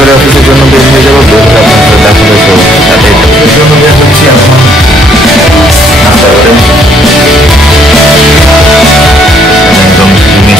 করে অফিসের জন্য বের হয়ে যাব, বের হয়ে আপনার দেখা। এর জন্য বের হচ্ছি ঘুমে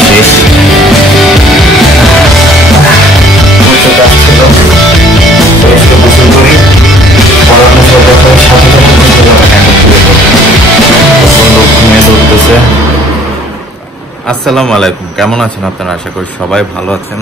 আসসালামু আলাইকুম, কেমন আছেন আপনারা আশা করি সবাই ভালো আছেন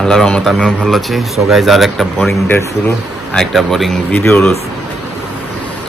আল্লাহর রহমত আমিও ভালো আছি। সো গাইজ আর একটা বোরিং ডে শুরু, আর একটা বোরিং ভিডিও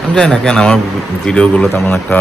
আমি জানি না কেন, আমার ভিডিওগুলো তেমন একটা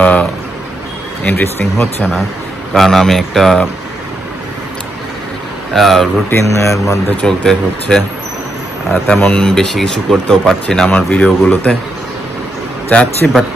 ইন্টারেস্টিং হচ্ছে না, কারণ আমি একটা রুটিনের মধ্যে চলতে হচ্ছে। তেমন বেশি কিছু করতেও পারছি না আমার ভিডিওগুলোতে চাচ্ছি বাট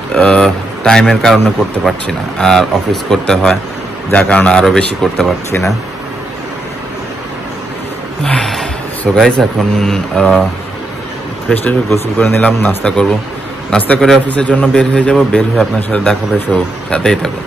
টাইমের কারণে করতে পারছি না, আর অফিস করতে হয়, যার কারণে আরও বেশি করতে পারছি না। সো গাইজ এখন ফ্রেশ ট্রেশ গোসল করে নিলাম, নাস্তা করব। নাস্তা করে অফিসের জন্য বের হয়ে যাব, বের হয়ে আপনার সাথে দেখা সো সাথেই থাকুন।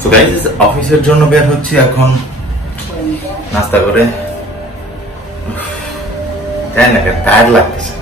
সো গাইজ অফিসের জন্য বের হচ্ছি এখন, নাস্তা করে। জানি না টায়ার্ড লাগতেছে।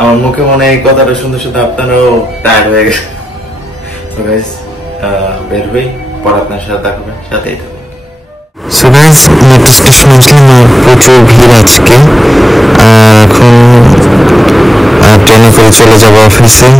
আমার মুখে মনে এই কথাটা শুনতে শুনতে আপনারও টায়ার্ড হয়ে গেছে। বের হই, পরে আপনার সাথে দেখা হবে, সাথেই থাকুন। সো গাইস মেট্রো স্টেশন আসলাম আর প্রচুর ভিড় আজকে এখন ট্রেনে করে চলে যাব অফিসে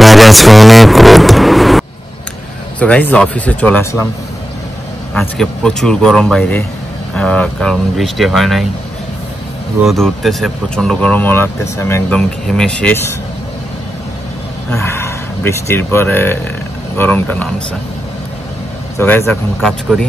বাইরে আজকে অনেক রোদ তো গাইজ অফিসে চলে আসলাম। আজকে প্রচুর গরম বাইরে কারণ বৃষ্টি হয় নাই। রোদ উঠতেছে প্রচণ্ড গরমও লাগতেছে, আমি একদম ঘেমে শেষ। বৃষ্টির পরে গরমটা নামছে। তো গাইজ এখন কাজ করি।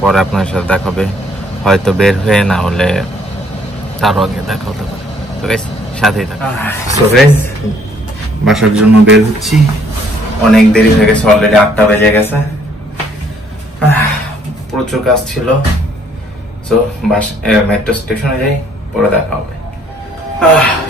পরে আপনার সাথে দেখাবে হয়তো বের হয়ে না হলে তারও আগে দেখা হতে পারে। তো গাইজ সাথেই থাকা তো গাইজ বাসার জন্য বের হচ্ছি। অনেক দেরি হয়ে গেছে অলরেডি আটটা বেজে গেছে। প্রচুর কাজ ছিল। তো বাস মেট্রো স্টেশনে যাই, পরে দেখা হবে।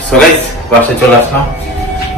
সো গাইস বাসে চলে আসলাম।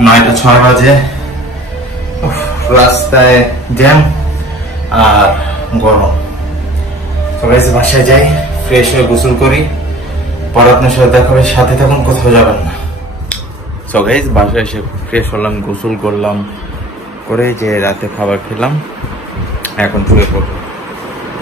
নয়টা ছয় বাজে। রাস্তায় জ্যাম আর গরম। গাইস বাসায় যাই ফ্রেশ হয়ে গোসল করি। পরে আপনার সাথে দেখা হবে, সাথে থাকুন, কোথাও যাবেন না। সো গাইস বাসায় এসে ফ্রেশ হলাম, গোসল করলাম, করে যে রাতে খাবার খেলাম, এখন শুয়ে পড়ব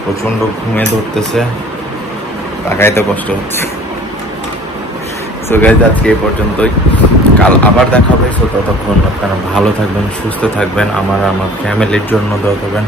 প্রচণ্ড ঘুমে ধরতেছে তাকাইতে কষ্ট হচ্ছে। সো আজকে এই পর্যন্তই। কাল আবার দেখা হবে সো ততক্ষণ আপনারা ভালো থাকবেন, সুস্থ থাকবেন, আমার আমার ফ্যামিলির জন্য দোয়া করবেন।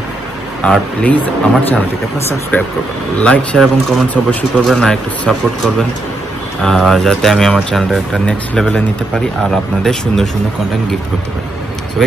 আর প্লিজ আমার চ্যানেলটিকে আপনার সাবস্ক্রাইব করবেন। লাইক শেয়ার এবং কমেন্টস অবশ্যই করবেন আর একটু সাপোর্ট করবেন যাতে আমি আমার চ্যানেলটা একটা নেক্সট লেভেলে নিতে পারি আর আপনাদের সুন্দর সুন্দর কন্টেন্ট গিফট করতে পারি। সো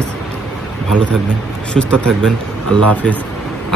ভালো থাকবেন, সুস্থ থাকবেন। আল্লাহ হাফিজ।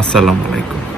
আসসালামু আলাইকুম।